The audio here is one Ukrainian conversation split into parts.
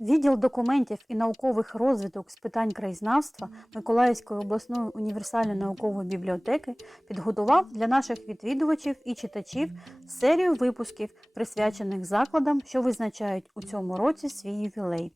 Відділ документів і наукових розвиток з питань краєзнавства Миколаївської обласної універсальної наукової бібліотеки підготував для наших відвідувачів і читачів серію випусків, присвячених закладам, що визначають у цьому році свій ювілей.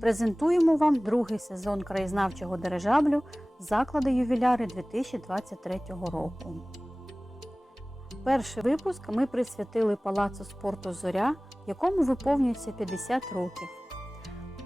Презентуємо вам другий сезон краєзнавчого дирижаблю Заклади ювіляри 2023 року. Перший випуск ми присвятили Палацу спорту Зоря, якому виповнюється 50 років.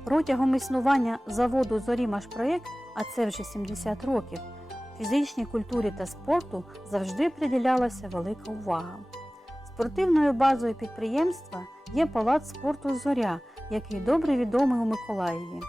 Протягом існування заводу Зорімашпроєкт, а це вже 70 років, фізичній культурі та спорту завжди приділялася велика увага. Спортивною базою підприємства є Палац спорту Зоря, який добре відомий у Миколаєві.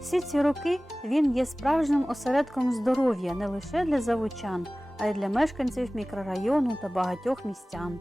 Всі ці роки він є справжнім осередком здоров'я не лише для заводчан, а й для мешканців мікрорайону та багатьох містян.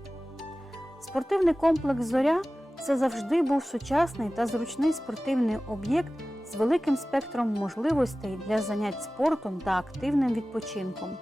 Спортивний комплекс Зоря це завжди був сучасний та зручний спортивний об'єкт з великим спектром можливостей для занять спортом та активним відпочинком.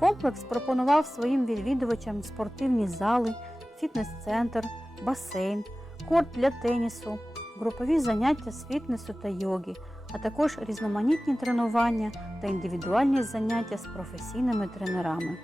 Комплекс пропонував своїм відвідувачам спортивні зали, фітнес-центр, басейн, корт для тенісу, групові заняття з фітнесу та йоги, а також різноманітні тренування та індивідуальні заняття з професійними тренерами.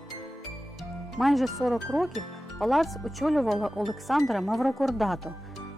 Майже 40 років палац очолювала Олександра Маврокордато,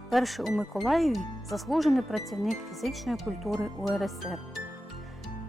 перший у Миколаєві заслужений працівник фізичної культури УРСР.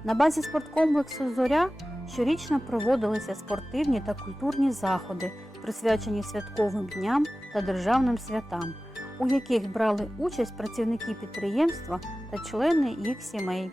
На базі спорткомплексу Зоря щорічно проводилися спортивні та культурні заходи, присвячені святковим дням та державним святам, у яких брали участь працівники підприємства та члени їх сімей.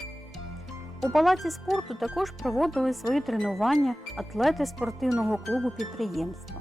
У палаці спорту також проводили свої тренування атлети спортивного клубу підприємства.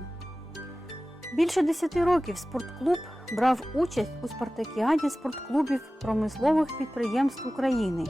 Більше 10 років спортклуб брав участь у спартакіаді спортклубів промислових підприємств України,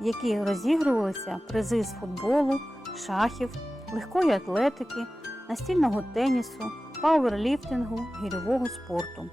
в якій розігрувалися призи з футболу, шахів, легкої атлетики, настільного тенісу, пауерліфтингу, гірьового спорту.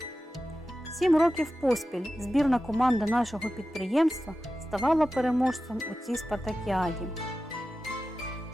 Сім років поспіль збірна команда нашого підприємства ставала переможцем у цій спартакіаді.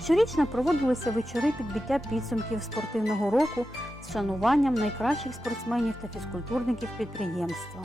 Щорічно проводилися вечори підбиття підсумків спортивного року з шануванням найкращих спортсменів та фізкультурників підприємства.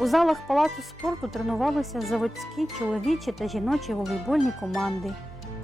У залах палацу спорту тренувалися заводські чоловічі та жіночі волейбольні команди,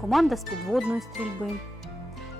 команда з підводної стрільби.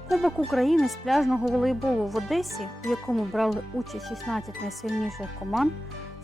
Кубок України з пляжного волейболу в Одесі, у якому брали участь 16 найсильніших команд,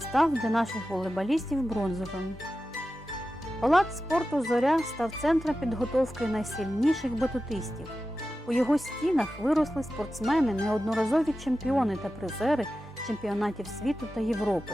став для наших волейболістів бронзовим. Палац спорту Зоря став центром підготовки найсильніших батутистів. У його стінах виросли спортсмени, неодноразові чемпіони та призери чемпіонатів світу та Європи.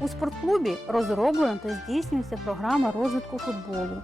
У спортклубі розроблена та здійснюється програма розвитку футболу.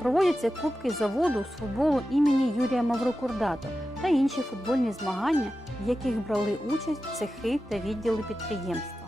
Проводяться кубки заводу з футболу імені Юрія Маврокурдато та інші футбольні змагання, в яких брали участь цехи та відділи підприємства.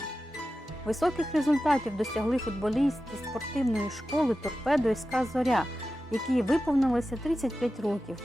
Високих результатів досягли футболісти спортивної школи Торпедо СК Зоря, якій виповнилося 35 років.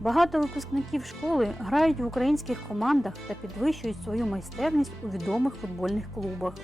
Багато випускників школи грають в українських командах та підвищують свою майстерність у відомих футбольних клубах.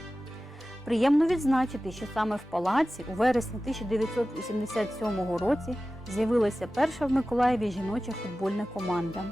Приємно відзначити, що саме в палаці у вересні 1987 році з'явилася перша в Миколаєві жіноча футбольна команда.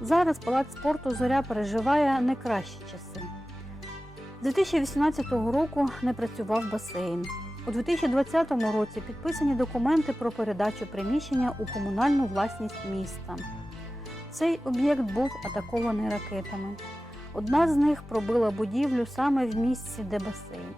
Зараз палац спорту Зоря переживає не кращі часи. З 2018 року не працював басейн. У 2020 році підписані документи про передачу приміщення у комунальну власність міста. Цей об'єкт був атакований ракетами. Одна з них пробила будівлю саме в місці, де басейн.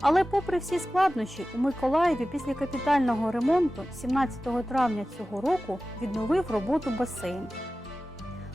Але, попри всі складнощі, у Миколаєві після капітального ремонту 17 травня цього року відновив роботу басейн.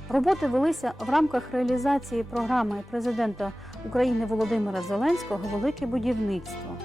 Роботи велися в рамках реалізації програми президента України Володимира Зеленського Велике будівництво.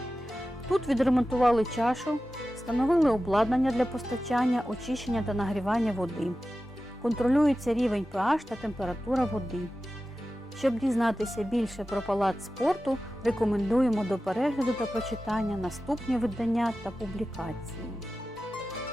Тут відремонтували чашу, встановили обладнання для постачання, очищення та нагрівання води. Контролюється рівень pH та температура води. Щоб дізнатися більше про палац спорту, рекомендуємо до перегляду та прочитання наступні видання та публікації.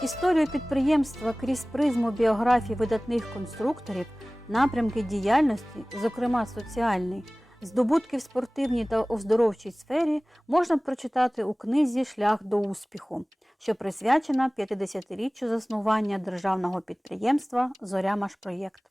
Історію підприємства крізь призму біографій видатних конструкторів, напрямки діяльності, зокрема соціальний, здобутки в спортивній та оздоровчій сфері можна прочитати у книзі Шлях до успіху, що присвячена 50-річчю заснування державного підприємства Зоря Машпроєкт.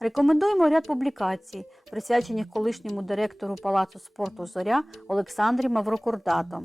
Рекомендуємо ряд публікацій, присвячених колишньому директору Палацу спорту Зоря Олександрі Маврокурдатом.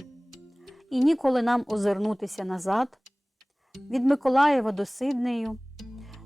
І ніколи нам озирнутися назад від Миколаєва до Сиднею,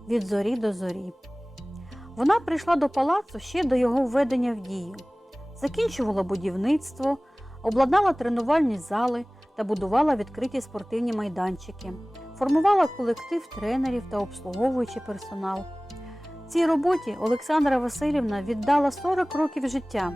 від зорі до зорі. Вона прийшла до палацу ще до його введення в дію, закінчувала будівництво, обладнала тренувальні зали та будувала відкриті спортивні майданчики, формувала колектив тренерів та обслуговуючий персонал. Цій роботі Олександра Васильівна віддала 40 років життя.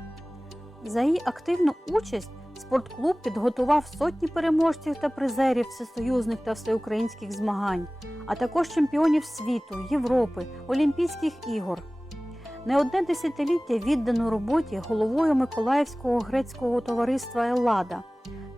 За її активну участь спортклуб підготував сотні переможців та призерів всесоюзних та всеукраїнських змагань, а також чемпіонів світу, Європи, Олімпійських ігор. Не одне десятиліття віддано роботі головою Миколаївського грецького товариства Еллада.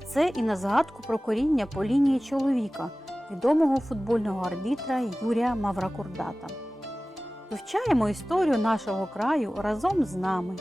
Це і на згадку про коріння по лінії чоловіка, відомого футбольного арбітра Юрія Мавракурдата. Вивчаємо історію нашого краю разом з нами.